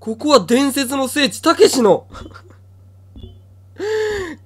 ここは伝説の聖地、たけしの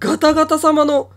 ガタガタ様の、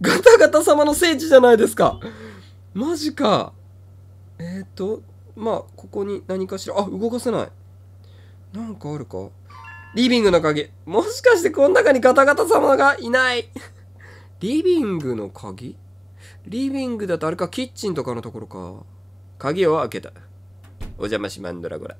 ガタガタ様の聖地じゃないですか。マジか。えっ、ー、と、まあ、ここに何かしら、あ、動かせない。なんかあるか。リビングの鍵。もしかしてこの中にガタガタ様がいないリビングの鍵？リビングだとあれか、キッチンとかのところか。鍵を開けた。お邪魔しまんドラゴラ。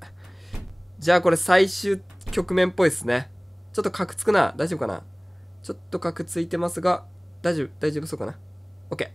じゃあこれ最終局面っぽいっすね。ちょっとカクつくな。大丈夫かな？ちょっとカクついてますが、大丈夫、大丈夫そうかな ?OK。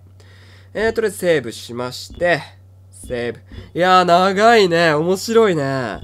えー、とりあえずセーブしまして、セーブ。いやー、長いね。面白いね。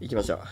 行きましょう。はい。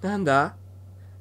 なんだ？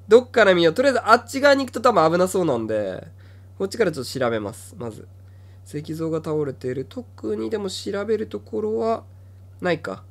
どっから見よう？とりあえずあっち側に行くと多分危なそうなんで、こっちからちょっと調べます。まず。石像が倒れている。特にでも調べるところは、ないか。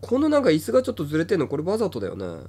このなんか椅子がちょっとずれてんの、これわざとだよね。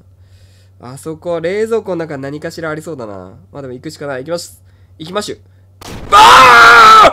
あそこ、冷蔵庫の中何かしらありそうだな。まあでも行くしかない。行きます。行きましゅ。ばあ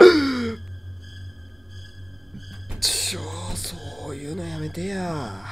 ちょ、そういうのやめてや。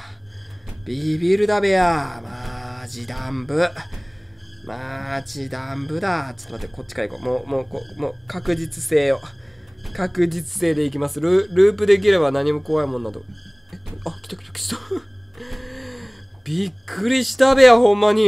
ビビるだべや。マジダンブ。マジダンブだ。ちょっと待って、こっちから行こう。もう、もう、こもう確実性を。確実性でいきますル。ループできれば何も怖いもんなど。え、あ、来た来た来た。びっくりしたべや、ほんまに。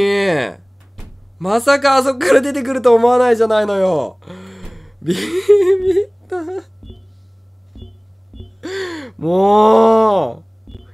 まさかあそこから出てくると思わないじゃないのよ。ビビった。も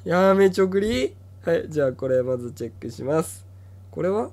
うやめちょくりはい、じゃあこれまずチェックします。これは？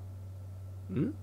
ん？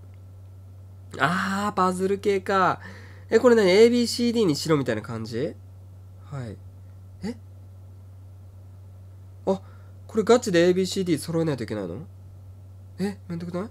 あー、パズル系か。え、これ何 ?ABCD にしろみたいな感じ？はい。え？あ、これガチで ABCD 揃えないといけないの？え、めんどくない？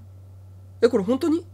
え、これ本当に？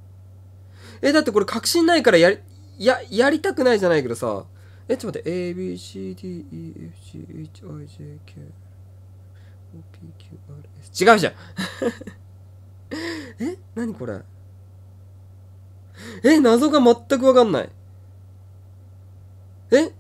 え、だってこれ確信ないからやり、や、やりたくないじゃないけどさ。え、ちょっと待って。A, B, C, D, E, F, G, H, I, J, K, O, P, Q, R, S。違うじゃん え？何これ？え、謎が全くわかんない。え？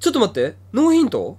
ちょっと待って、ノーヒント？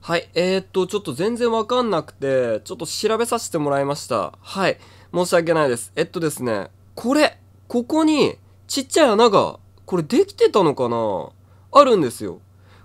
はい、えー、っと、ちょっと全然わかんなくて、ちょっと調べさせてもらいました。はい、申し訳ないです。えっとですね、これ、ここに、ちっちゃい穴が、これできてたのかな？あるんですよ。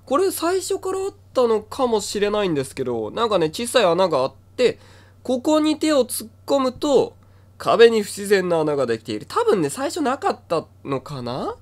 これ最初からあったのかもしれないんですけど、なんかね、小さい穴があって、ここに手を突っ込むと、壁に不自然な穴ができている。多分ね、最初なかったのかな？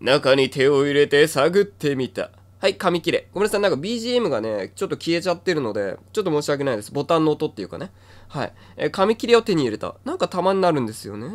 中に手を入れて探ってみた。はい、紙切れ。ごめんなさい、なんか BGM がね、ちょっと消えちゃってるので、ちょっと申し訳ないです。ボタンの音っていうかね。はい。えー、紙切れを手に入れた。なんか玉になるんですよね。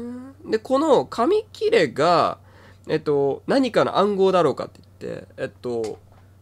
で、この紙切れが、えっと、何かの暗号だろうかって言って、えっと、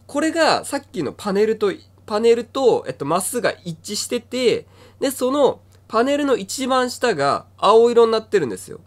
これがさっきのパネルと、パネルと、えっと、マスが一致してて、で、そのパネルの一番下が青色になってるんですよ。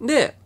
で、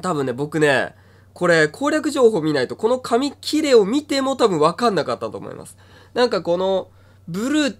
多分ね、僕ね、これ攻略情報見ないとこの紙切れを見ても多分分かんなかったと思います。なんかこのブルー、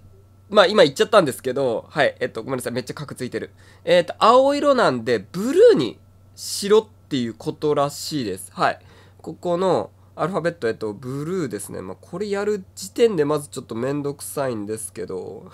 まあ今言っちゃったんですけど、はい、えっとごめんなさい、めっちゃ角ついてる。えっと、青色なんでブルーに白っていうことらしいです。はい。ここのアルファベット、えっと、ブルーですね。まあこれやる時点でまずちょっとめんどくさいんですけど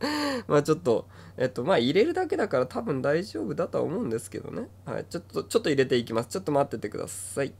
まあちょっと、えっと、まあ入れるだけだから多分大丈夫だとは思うんですけどね。はい、ちょっと、ちょっと入れていきます。ちょっと待っててください。え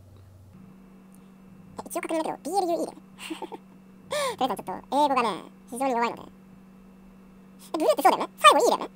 一応確認だけど、BLUE で。とりあえずちょっと、英語がね、非常に弱いので。え、ブルーってそうだよね最後 E だよね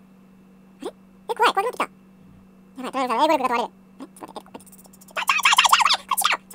あれ？え、怖い、怖くなってきた。やばい、とりあえず英語力が問われる。え、ちょっと待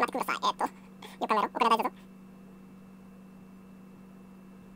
って、ください。えっと、よく考えろ。お金大丈夫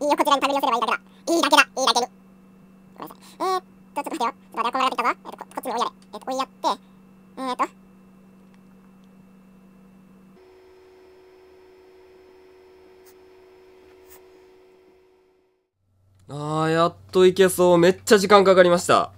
いいよ、こちらに確認をすればいいだけだ。いいだけだ、いいだけに。ごめんなさい。えーっと、ちょっと待ってよ。ちょっと待ってよ、こんがらがってきたぞ。えーっと、こっちに追いやれ。えーっと、追いやって、えーっと、あー、やっといけそう。めっちゃ時間かかりました。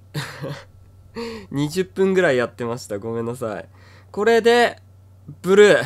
20分ぐらいやってました。ごめんなさい。これで、ブルー。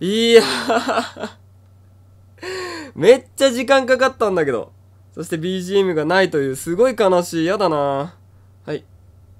いや めっちゃ時間かかったんだけど。そして BGM がないという、すごい悲しい。やだなはい。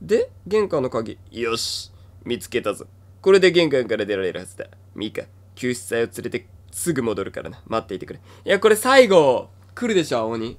で、玄関の鍵。よし。見つけたぞ。これで玄関から出られるはずだ。ミカ、救出隊を連れて、すぐ戻るからな。待っていてくれ。いや、これ最後、来るでしょ、青鬼。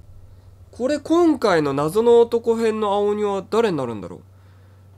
これ今回の謎の男編の青鬼は誰になるんだろう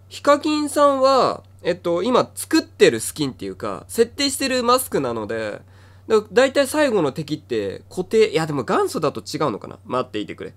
ヒカキンさんは、えっと、今作ってるスキンっていうか、設定してるマスクなので、だだいたい最後の敵って固定、いやでも元祖だと違うのかな？待っていてくれ。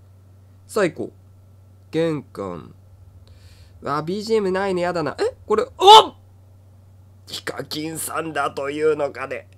最高。玄関。あ、BGM ないね、やだな。え？これ、おヒカキンさんだというのかね。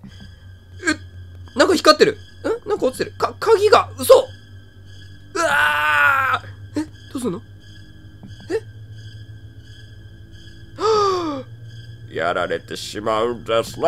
え？なんか光ってる。んなんか落ちてる。か、鍵が、嘘うわーえ？どうすんの？え？は ぁやられてしまうんですね。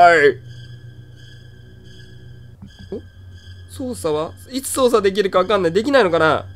操作はいつ操作できるかわかんない。できないのかな？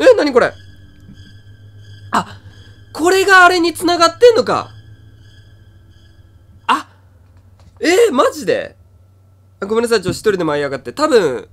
え何これ？あ、これがあれに繋がってんのか。あ、えー、マジで？ごめんなさい、ちょっと一人で舞い上がって。多分、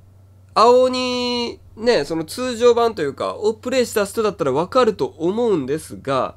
青鬼、ね、その通常版というか、をプレイした人だったらわかると思うんですが、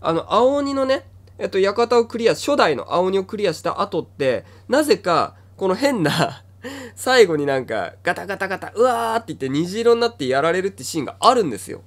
あの、青鬼のね、えっと、館をクリア、初代の青鬼をクリアした後って、なぜか、この変な 最後になんか、ガタガタガタ、うわーって言って虹色になってやられるってシーンがあるんですよ。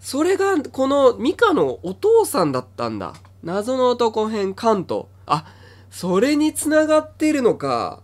それが、このミカのお父さんだったんだ。謎の男編関東。あ、それに繋がってるのか。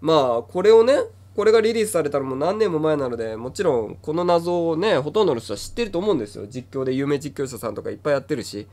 まあ、これをね、これがリリースされたのも何年も前なので、もちろんこの謎をね、ほとんどの人は知ってると思うんですよ。実況で有名実況者さんとかいっぱいやってるし。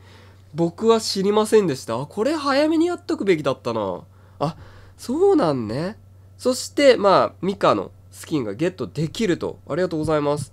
僕は知りませんでした。あ、これ早めにやっとくべきだったな。あ、そうなんね。そして、まあ、ミカのスキンがゲットできると。ありがとうございます。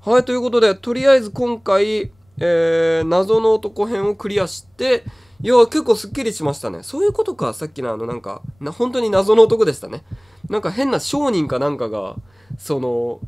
はい、ということで、とりあえず今回、えー、謎の男編をクリアして、いや、結構すっきりしましたね。そういうことか、さっきのあの、なんか、な本当に謎の男でしたね。なんか変な商人かなんかが、その、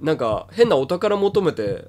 なんか変なお宝求めて、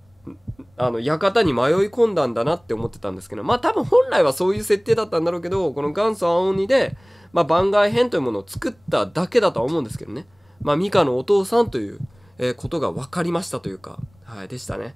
あの、館に迷い込んだんだなって思ってたんですけど、まあ多分本来はそういう設定だったんだろうけど、この元祖青鬼で、まあ番外編というものを作っただけだとは思うんですけどね。まあミカのお父さんという、えー、ことが分かりましたというか、はい、でしたね。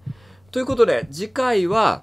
ということで、次回は、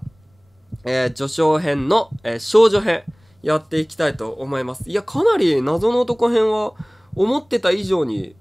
えー、序章編の、えー、少女編、やっていきたいと思います。いや、かなり謎の男編は、思ってた以上に、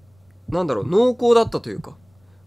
なんだろう、濃厚だったというか、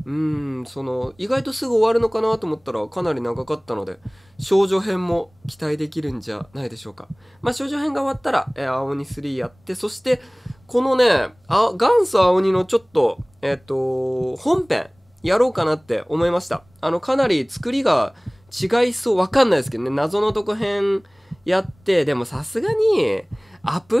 うん、その、意外とすぐ終わるのかなと思ったらかなり長かったので、少女編も期待できるんじゃないでしょうか。まあ、少女編が終わったら、えー、青鬼3やって、そして、このね、あ元祖青鬼のちょっと、えっ、ー、と、本編、やろうかなって思いました。あの、かなり作りが違いそう、わかんないですけどね、謎のとこ編やって、でもさすがに、アプ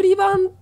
リ版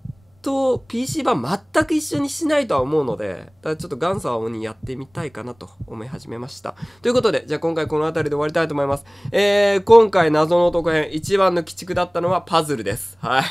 と PC 版全く一緒にしないとは思うので、ただちょっと元祖青鬼やってみたいかなと思い始めました。ということで、じゃあ今回この辺りで終わりたいと思います。えー、今回謎の男編一番の鬼畜だったのはパズルです。はい。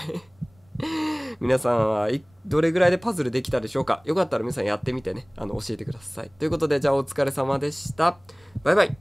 皆さんはどれぐらいでパズルできたでしょうかよかったら皆さんやってみてね、あの、教えてください。ということで、じゃあお疲れ様でした。バイバイ。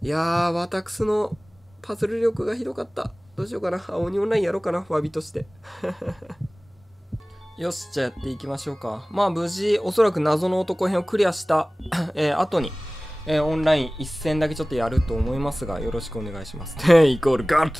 いやー、私のパズル力がひどかった。どうしようかな。青鬼オンラインやろうかな、詫びとして。よし、じゃあやっていきましょうか。まあ無事、おそらく謎の男編をクリアした えー、後に、えー、オンライン一戦だけちょっとやると思いますが、よろしくお願いします。で イコールガッ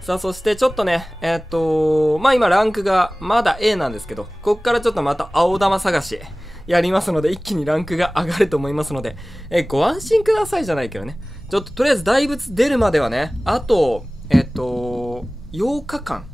さあ、そしてちょっとね、えー、っと、まあ今ランクがまだ A なんですけど、こっからちょっとまた青玉探しやりますので、一気にランクが上がると思いますので、えー、ご安心くださいじゃないけどね。ちょっととりあえず大仏出るまではね、あと、えっと、8日間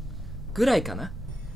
ぐらいかな。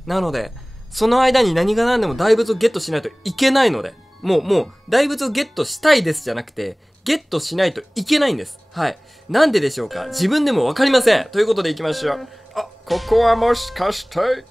なので、その間に何が何でも大仏をゲットしないといけないので、もう、もう、大仏をゲットしたいですじゃなくて、ゲットしないといけないんです。はい。なんででしょうか？自分でもわかりません。ということで行きましょう。あ、ここはもしかして、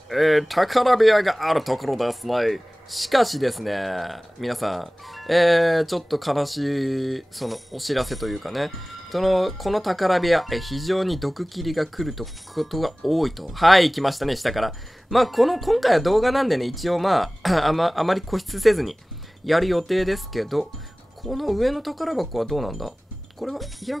えー、宝部屋があるところですね。しかしですね、皆さん、えー、ちょっと悲しい、その、お知らせというかね、その、この宝部屋、え非常に毒切りが来るとことが多いと。はい、来ましたね、下から。まあ、この、今回は動画なんでね、一応まあ、あま、あまり固執せずにやる予定ですけど、この上の宝箱はどうなんだ？これは、開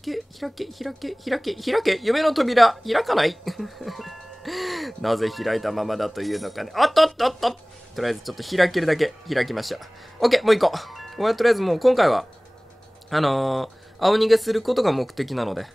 け、開け、開け、開け、開け、夢の扉、開かない？なぜ開いたままだというのかね。あっとっとっととりあえずちょっと開けるだけ開きましょう。OK! もう一個。これとりあえずもう今回は、あのー、青逃げすることが目的なので、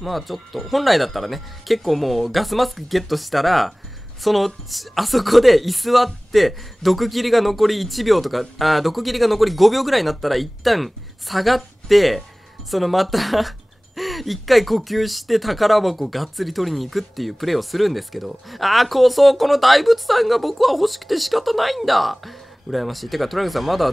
まあちょっと、本来だったらね、結構もうガスマスクゲットしたら、その、あそこで居座って、毒切りが残り1秒とか、あ、毒切りが残り5秒ぐらいになったら一旦下がって、そのまた 一回呼吸して宝箱をがっつり取りに行くっていうプレイをするんですけど、ああ、こうそう、この大仏さんが僕は欲しくて仕方ないんだ羨ましい。てか、トランクさんまだ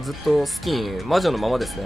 ずっとスキン、魔女のままですね。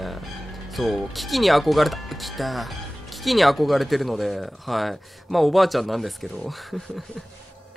そう、危機に憧れた。来た。危機に憧れてるので、はい。まあ、おばあちゃんなんですけど。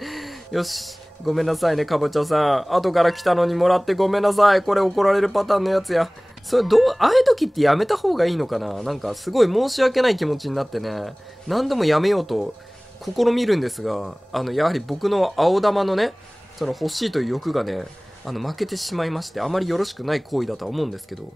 よし。ごめんなさいね、かぼちゃさん。後から来たのにもらってごめんなさい。これ怒られるパターンのやつや。それどう、ああいう時ってやめた方がいいのかな？なんかすごい申し訳ない気持ちになってね、何度もやめようと試みるんですが、あの、やはり僕の青玉のね、その欲しいという欲がね、あの、負けてしまいまして、あまりよろしくない行為だとは思うんですけど、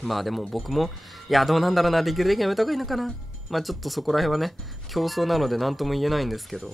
まあでも僕も、いや、どうなんだろうな、できるだけやめた方がいいのかな。まあちょっとそこら辺はね、競争なので何とも言えないんですけど、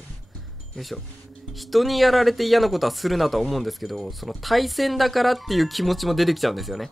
よいしょ。人にやられて嫌なことはするなとは思うんですけど、その対戦だからっていう気持ちも出てきちゃうんですよね。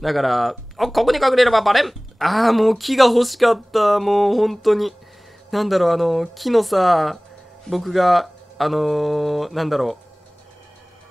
だから、あ、ここに隠れればバレんああ、もう木が欲しかった。もう本当に。なんだろう、あの、木のさ、僕が、あのー、なんだろ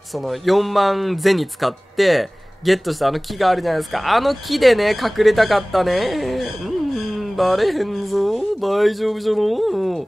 う、その4万銭使って、ゲットしたあの木があるじゃないですか。あの木でね、隠れたかったね。うん、バレへんぞ。大丈夫じゃのは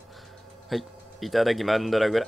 い。ただきマンドラグラ。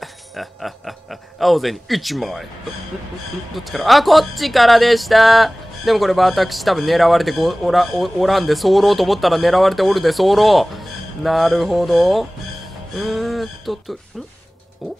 青銭1枚。どっちから？あ、こっちからでした。でもこれ私多分狙われてごおらおおらんで候と思ったら狙われておるで候なるほど。えーっと、と、ん？お？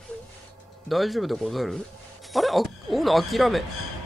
大丈夫でござる？あれ？あ、おの諦め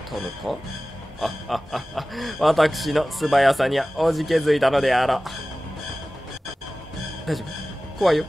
たのか？あああ私の素早さにはおじけづいたのであろう。大丈夫？怖いよ。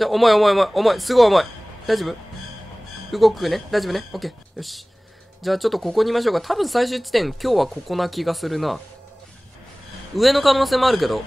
じゃあ、重い重い重い、重い、すごい重い。大丈夫？動くね大丈夫ね？オッケー。よし。じゃあちょっとここにいましょうか。多分最終地点、今日はここな気がするな。上の可能性もあるけど、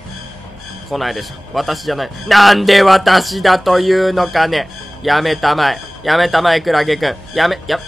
来ないでしょ。私じゃない。なんで私だというのかね。やめたまえ。やめたまえ、クラゲくん。やめ、や、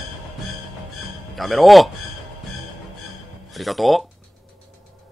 やめろありがと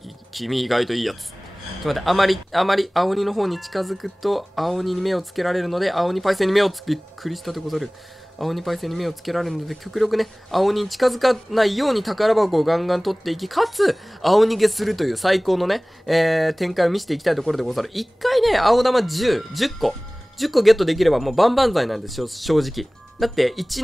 う。君意外といいやつ。ちょっと待って、あまり、あまり青鬼の方に近づくと、青鬼に目をつけられるので、青鬼パイセンに目をつびっくりしたでござる。青鬼パイセンに目をつけられるので、極力ね、青鬼に近づかないように宝箱をガンガン取っていき、かつ、青逃げするという最高のね、えー、展開を見せていきたいところでござる。一回ね、青玉10、10個、10個ゲットできればもう万々歳なんですよ、正直。だって、1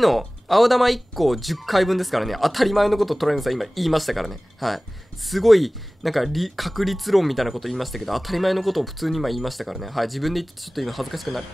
の青玉1個10回分ですからね、当たり前のことトライムさん今言いましたからね。はい。すごい、なんか、確率論みたいなこと言いましたけど、当たり前のことを普通に今言いましたからね。はい。自分で言ってちょっと今恥ずかしくなる。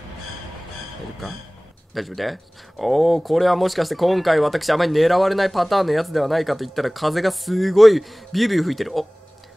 大丈夫か？大丈夫で？すおー、これはもしかして今回私あまり狙われないパターンのやつではないかと言ったら風がすごいビュービュー吹いてる。お、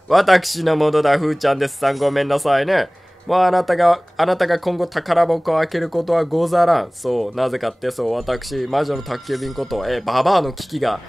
私のものだ、ふーちゃんですさんごめんなさいね。もうあなたが、あなたが今後宝箱を開けることはござらん。そう、なぜかってそう、私、魔女の宅急便こと、えー、ババアの危機が、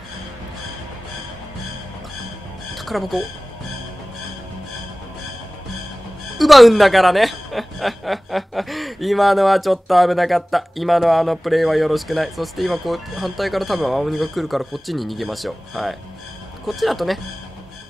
宝箱、奪うんだからね。今のはちょっと危なかった。今のあのプレイはよろしくない。そして今こう、反対から多分青鬼が来るからこっちに逃げましょう。はい。こっちだとね、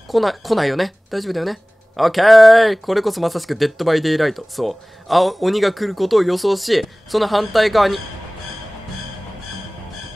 来ない、来ないよね。大丈夫だよね。オッケーこれこそまさしく Dead by Daylight。そう。あ、鬼が来ることを予想し、その反対側に。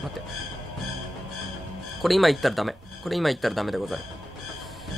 待って。これ今言ったらダメ。これ今言ったらダメでござる。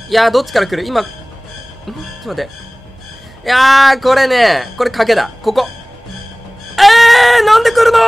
いやー、どっちから来る？今、ん？ちょっと待って。いやー、これね、これ賭けだ。ここ。えー、なんで来るの？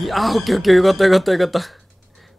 いやー、オッケーオッケー、よかったよかったよかった。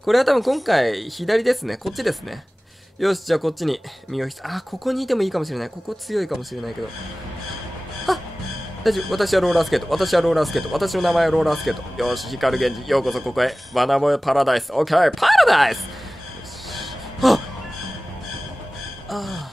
これは多分今回、左ですね。こっちですね。よし、じゃあこっちに身をひあ、ここにいてもいいかもしれない。ここ強いかもしれないけど。あ大丈夫。私はローラースケート。私はローラースケート。私の名前はローラースケート。よし、光源氏、ようこそここへ。バナボイパラダイス。オッケー、パラダイスああ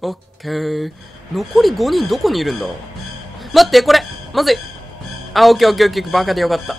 オッケー。残り5人どこにいるんだ？待って、これまずいあ、オッケーオッケーオッケー。バカでよかった。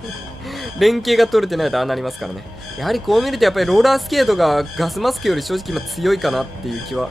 連携が取れてないとああなりますからね。やはりこう見るとやっぱりローラースケートがガスマスクより正直今強いかなっていう気は。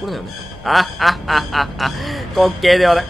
これだよね。あっはっはっはっは。滑稽ではない。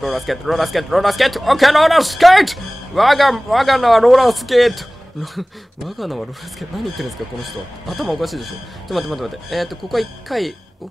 ローラースケート、ローラースケート、ローラースケート、オッケー、ローラースケート我が、我が名はローラースケート 我が名はローラースケート何言ってるんですかこの人。頭おかしいでしょ。ちょっと待って待って待って。えー、っと、ここは一回、お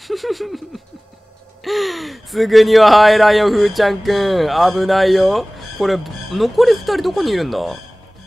すぐには入らんよ、ふーちゃんくん。危ないよ。これ、残り2人どこにいるんだ？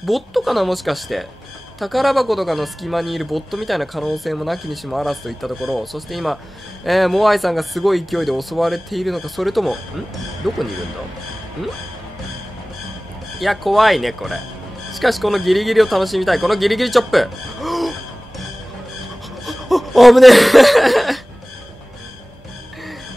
ボットかな？もしかして。宝箱とかの隙間にいるボットみたいな可能性もなきにしもあらずといったところ、そして今、えー、モアイさんがすごい勢いで襲われているのか、それとも、ん？どこにいるんだ？ん？いや、怖いね、これ。しかし、このギリギリを楽しみたい。このギリギリチョップ。あ、危ね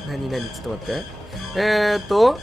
え。なになにちょっと待って。えーっと、ち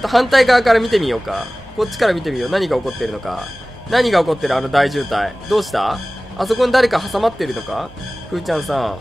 ょっと反対側から見てみようか。こっちから見てみよう。何が起こってるのか。何が起こってるあの大渋滞。どうした？あそこに誰か挟まってるのか？ふーちゃんさん。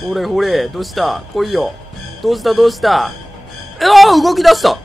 ほれほれ、どうした？来いよ。どうした？どうした？えあ動き出したん こ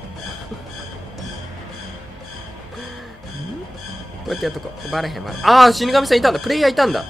うやってやっとこう。バレへんバレ。ああ、死神さんいたんだ。プレイヤーいたんだ。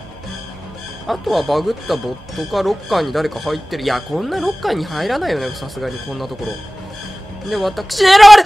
あとはバグったボットかロッカーに誰か入ってる。いや、こんなロッカーに入らないよね。さすがにこんなところ。で、私、狙われ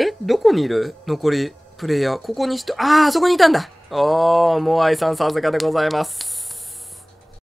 えどこにいる？残りプレイヤー。ここにして、ああ、そこにいたんだ。おー、モアイさんさすがでございます。